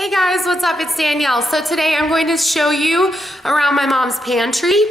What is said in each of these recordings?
Hey guys, what's up? It's Danielle. So today I'm going to show you around my mom's pantry.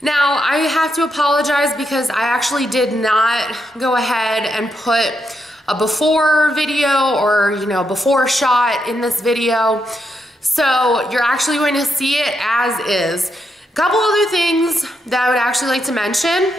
Now I have to apologize because I actually did not go ahead and put a before video or you know before shot in this video. So you're actually going to see it as is. A couple other things that I would actually like to mention.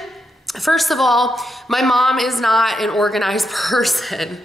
First of all, my mom is not an organized person.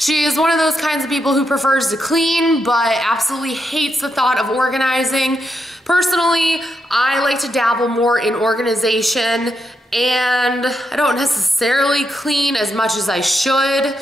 She is one of those kinds of people who prefers to clean, but absolutely hates the thought of organizing. Personally, I like to dabble more in organization and I don't necessarily clean as much as I should,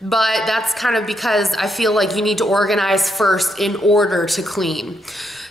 but that's kind of because I feel like you need to organize first in order to clean.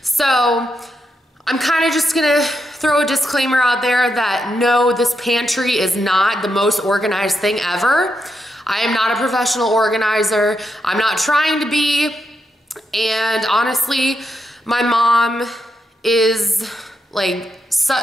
So I'm kind of just gonna throw a disclaimer out there that no, this pantry is not the most organized thing ever. I am not a professional organizer. I'm not trying to be. And honestly, my mom is like,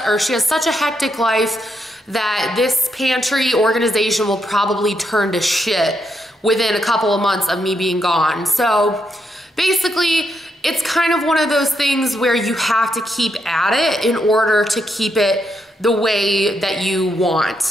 or she has such a hectic life that this pantry organization will probably turn to shit within a couple of months of me being gone. So basically, it's kind of one of those things where you have to keep at it in order to keep it the way that you want.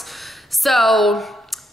So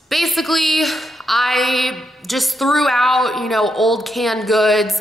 basically, I just threw out, you know, old canned goods,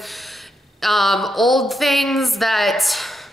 um, old things that,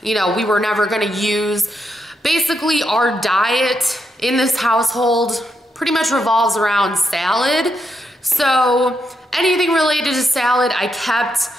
you know, we were never gonna use. Basically, our diet in this household pretty much revolves around salad. So anything related to salad, I kept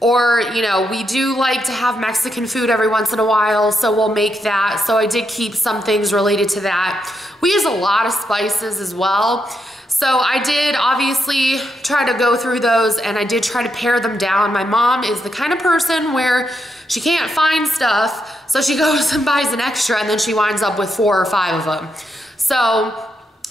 or, you know, we do like to have Mexican food every once in a while, so we'll make that. So I did keep some things related to that. We use a lot of spices as well. So I did obviously try to go through those and I did try to pare them down. My mom is the kind of person where she can't find stuff, so she goes and buys an extra and then she winds up with four or five of them. So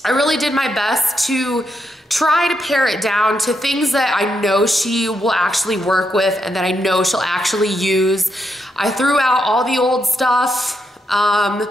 I really did my best to try to pare it down to things that I know she will actually work with and that I know she'll actually use. I threw out all the old stuff. Um,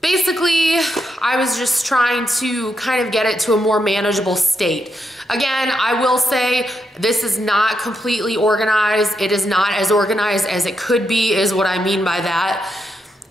basically, I was just trying to kind of get it to a more manageable state. Again, I will say this is not completely organized. It is not as organized as it could be is what I mean by that.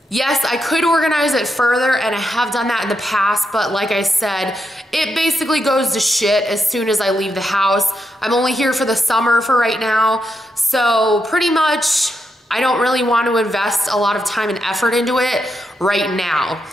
Yes, I could organize it further and I have done that in the past, but like I said, it basically goes to shit as soon as I leave the house. I'm only here for the summer for right now, so pretty much I don't really want to invest a lot of time and effort into it right now.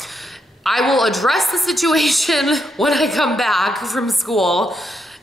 I will address the situation when I come back from school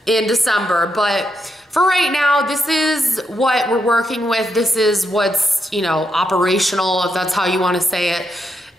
in December, but for right now, this is what we're working with. This is what's, you know, operational, if that's how you want to say it.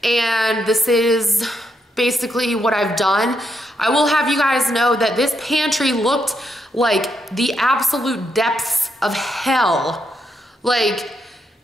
And this is basically what I've done. I will have you guys know that this pantry looked like the absolute depths of hell. Like,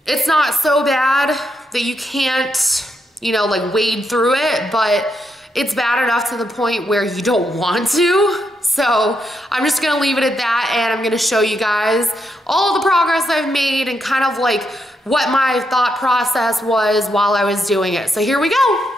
it's not so bad that you can't, you know, like wade through it, but it's bad enough to the point where you don't want to. So I'm just gonna leave it at that and I'm gonna show you guys all the progress I've made and kind of like what my thought process was while I was doing it. So here we go.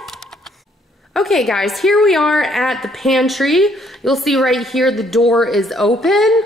Okay guys, here we are at the pantry. You'll see right here the door is open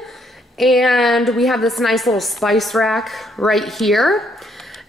and we have this nice little spice rack right here.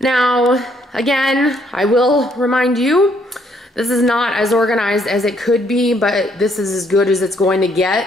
Now, again, I will remind you, this is not as organized as it could be, but this is as good as it's going to get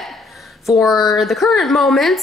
for the current moment.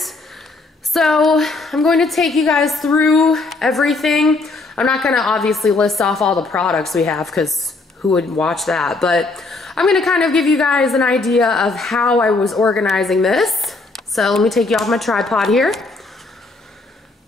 So I'm going to take you guys through everything. I'm not gonna obviously list off all the products we have because who would watch that, but I'm gonna kind of give you guys an idea of how I was organizing this. So let me take you off my tripod here.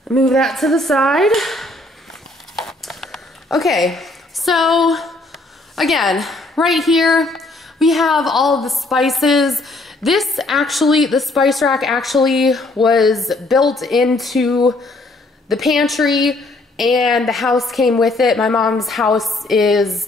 Move that to the side. Okay, so again, right here, we have all the spices this actually, the spice rack actually was built into the pantry and the house came with it. My mom's house is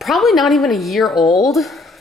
probably not even a year old.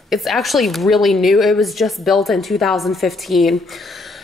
It's actually really new. It was just built in 2015.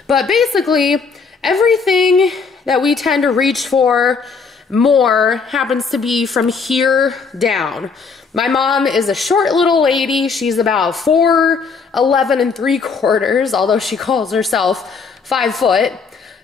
But basically, everything that we tend to reach for more happens to be from here down. My mom is a short little lady. She's about 4'11 and 3 quarters, although she calls herself 5 foot.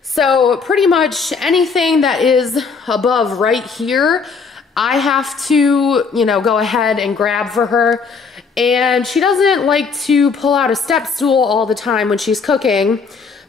So pretty much anything that is above right here, I have to, you know, go ahead and grab for her. And she doesn't like to pull out a step stool all the time when she's cooking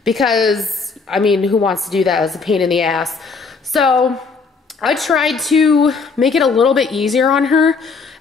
because, I mean, who wants to do that as a pain in the ass? So I tried to make it a little bit easier on her.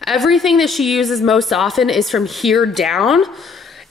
Everything that she uses most often is from here down.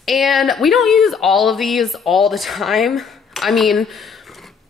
And we don't use all of these all the time. I mean,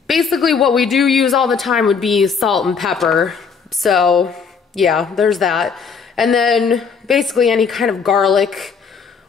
basically what we do use all the time would be salt and pepper. So yeah, there's that. And then basically any kind of garlic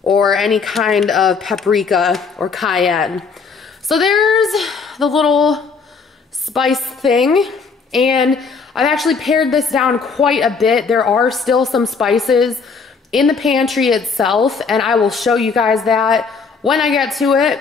or any kind of paprika or cayenne. So there's the little spice thing. And I've actually pared this down quite a bit. There are still some spices in the pantry itself, and I will show you guys that when I get to it.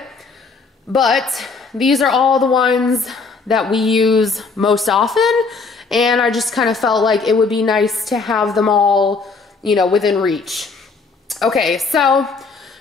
But these are all the ones that we use most often, and I just kind of felt like it would be nice to have them all, you know, within reach. Okay, so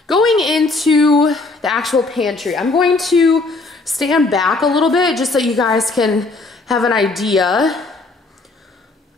going into the actual pantry, I'm going to stand back a little bit just so you guys can have an idea.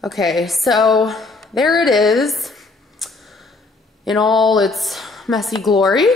Okay, so there it is in all its messy glory.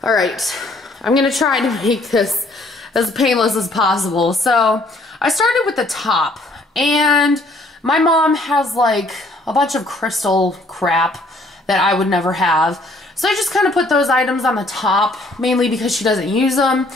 All right, I'm gonna try to make this as painless as possible. So I started with the top and my mom has like a bunch of crystal crap that I would never have. So I just kind of put those items on the top, mainly because she doesn't use them.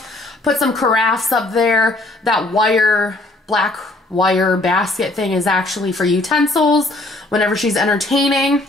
Put some carafes up there. That wire, black wire basket thing is actually for utensils whenever she's entertaining.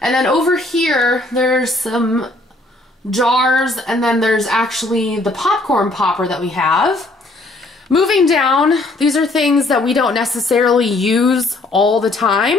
And then over here, there's some jars, and then there's actually the popcorn popper that we have. Moving down, these are things that we don't necessarily use all the time.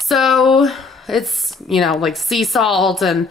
So it's, you know, like sea salt and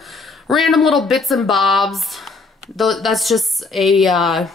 random little bits and bobs. That's just a uh,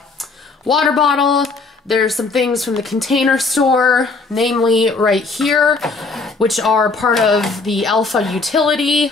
water bottle. There's some things from the container store, namely right here, which are part of the Elfa utility.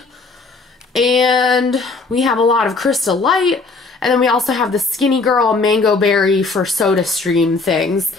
And we have a lot of Crystal Light. And then we also have the Skinny Girl Mango Berry for Soda Stream things.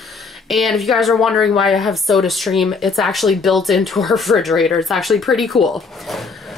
And if you guys are wondering why I have Soda Stream, it's actually built into our refrigerator. It's actually pretty cool.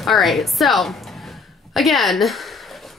All right, so again,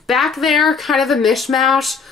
back there, kind of a mishmash.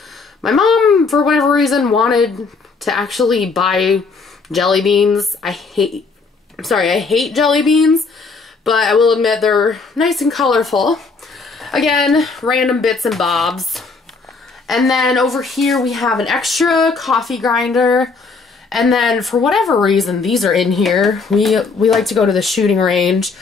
My mom, for whatever reason, wanted to actually buy jelly beans. I hate, I'm sorry, I hate jelly beans, but I will admit they're nice and colorful. Again, random bits and bobs. And then over here we have an extra coffee grinder. And then for whatever reason, these are in here. We, we like to go to the shooting range.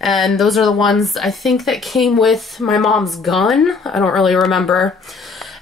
And those are the ones I think that came with my mom's gun. I don't really remember.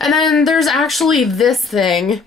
And then there's actually this thing,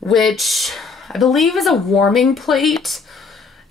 which I believe is a warming plate.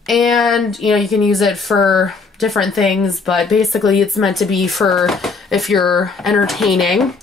And, you know, you can use it for different things, but basically it's meant to be for if you're entertaining.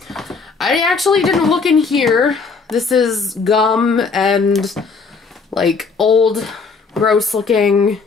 I actually didn't look in here. This is gum and like old gross looking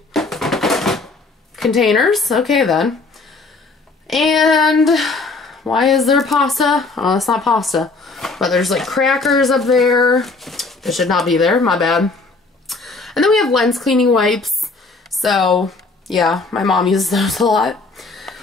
containers. Okay then. And why is there pasta? Oh, it's not pasta. But there's like crackers up there. It should not be there, my bad. And then we have lens cleaning wipes. So yeah, my mom uses those a lot.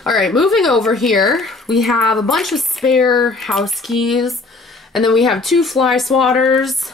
All right, moving over here, we have a bunch of spare house keys. And then we have two fly swatters.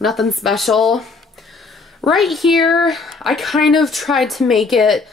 Nothing special. Right here, I kind of tried to make it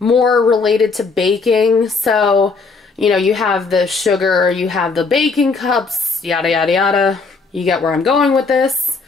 more related to baking. So, you know, you have the sugar, you have the baking cups, yada, yada, yada. You get where I'm going with this.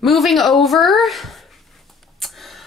Moving over,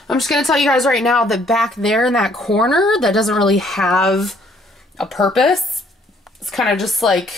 I'm just going to tell you guys right now that back there in that corner that doesn't really have a purpose. It's kind of just like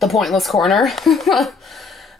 the pointless corner.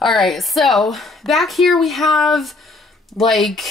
All right, so back here we have like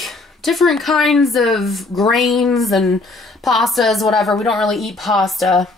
different kinds of grains and pastas, whatever. We don't really eat pasta.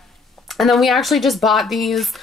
And then we actually just bought these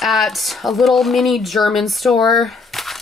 at a little mini German store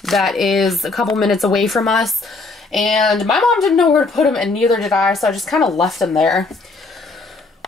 that is a couple minutes away from us. And my mom didn't know where to put them, and neither did I, so I just kind of left them there.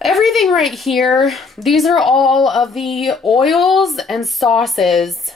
Everything right here, these are all of the oils and sauces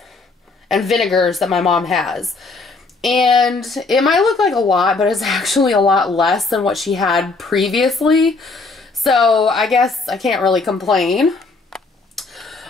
and vinegars that my mom has. And it might look like a lot, but it's actually a lot less than what she had previously. So I guess I can't really complain.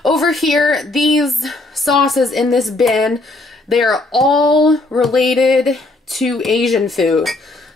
Over here, these sauces in this bin, they are all related to Asian food.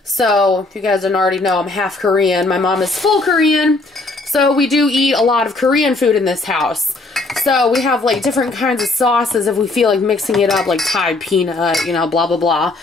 So if you guys don't already know, I'm half Korean. My mom is full Korean. So we do eat a lot of Korean food in this house. So we have like different kinds of sauces if we feel like mixing it up like Thai peanut, you know, blah, blah, blah.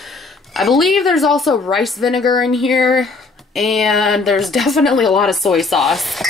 I believe there's also rice vinegar in here and there's definitely a lot of soy sauce.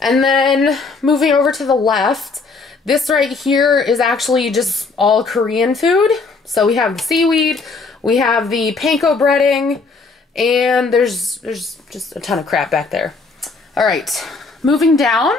And then moving over to the left, this right here is actually just all Korean food. So we have the seaweed, we have the panko breading, and there's there's just a ton of crap back there. All right, moving down.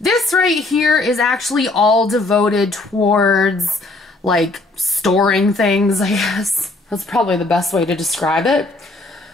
This right here is actually all devoted towards like storing things, I guess. That's probably the best way to describe it.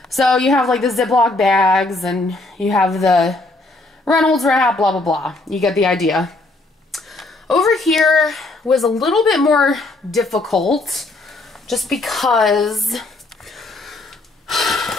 So you have like the Ziploc bags and you have the Reynolds wrap, blah, blah, blah. You get the idea. Over here was a little bit more difficult just because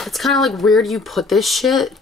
it's kind of like where do you put this shit?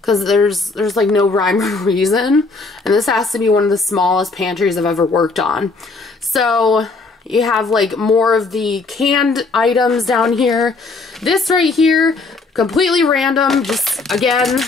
Because there's there's like no rhyme or reason. And this has to be one of the smallest pantries I've ever worked on. So you have like more of the canned items down here. This right here, completely random, just again,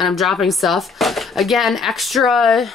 and I'm dropping stuff. Again, extra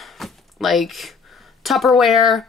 like Tupperware.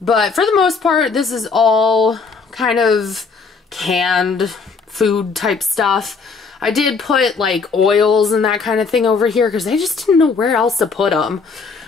But for the most part, this is all kind of canned food type stuff. I did put like oils and that kind of thing over here because I just didn't know where else to put them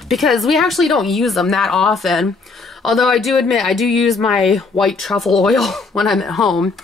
because we actually don't use them that often. Although I do admit I do use my white truffle oil when I'm at home.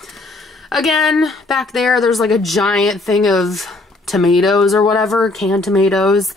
Again, back there, there's like a giant thing of tomatoes or whatever, canned tomatoes,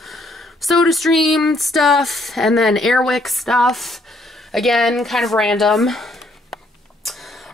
soda stream stuff, and then Airwick stuff. Again, kind of random.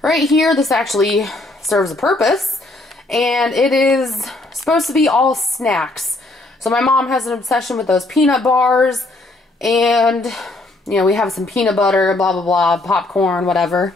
Right here, this actually serves a purpose, and it is supposed to be all snacks. So my mom has an obsession with those peanut bars, and, you know, we have some peanut butter, blah, blah, blah, popcorn, whatever.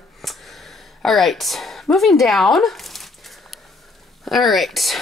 All right, moving down. All right,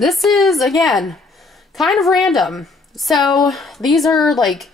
this is, again, kind of random. So these are like,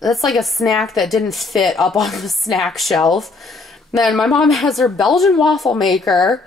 that's like a snack that didn't fit up on the snack shelf. Then my mom has her Belgian waffle maker.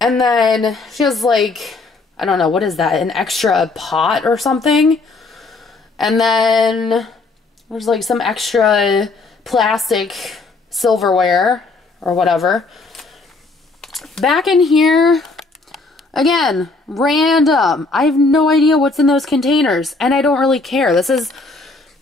And then she has like, I don't know, what is that? An extra pot or something. And then there's like some extra plastic silverware or whatever. Back in here, again, random. I have no idea what's in those containers, and I don't really care. This is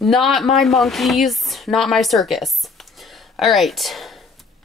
not my monkeys, not my circus. All right.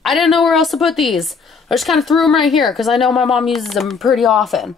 I didn't know where else to put these. I just kind of threw them right here because I know my mom uses them pretty often.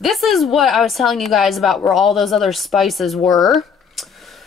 This is what I was telling you guys about where all those other spices were.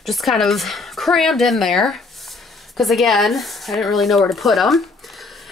Just kind of crammed in there. Because again, I didn't really know where to put them.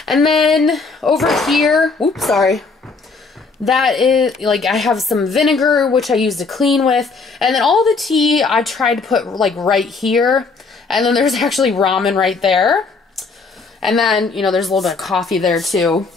And then over here, oops, sorry. That is, like, I have some vinegar, which I use to clean with. And then all the tea I tried to put, like, right here. And then there's actually ramen right there. And then, you know, there's a little bit of coffee there, too.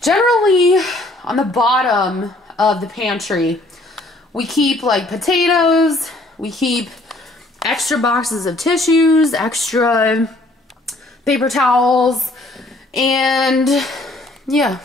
Generally, on the bottom of the pantry, we keep, like, potatoes. We keep extra boxes of tissues, extra paper towels, and yeah,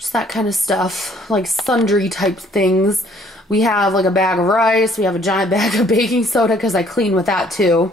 just that kind of stuff, like sundry type things. We have like a bag of rice, we have a giant bag of baking soda because I clean with that too.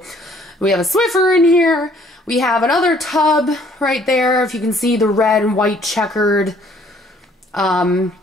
We have a Swiffer in here. We have another tub right there, if you can see the red and white checkered um,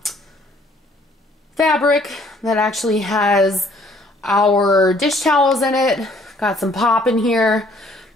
fabric that actually has our dish towels in it. Got some pop in here.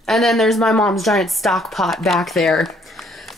And then there's my mom's giant stock pot back there.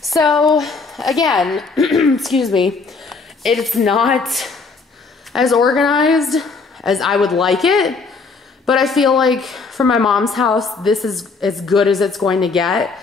So, again, excuse me, it's not as organized as I would like it, but I feel like for my mom's house, this is as good as it's going to get.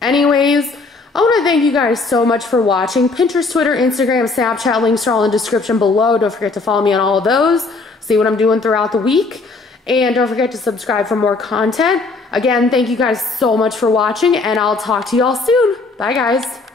Anyways, I want to thank you guys so much for watching. Pinterest, Twitter, Instagram, Snapchat, links are all in the description below. Don't forget to follow me on all of those. See what I'm doing throughout the week. And don't forget to subscribe for more content. Again, thank you guys so much for watching and I'll talk to y'all soon. Bye guys.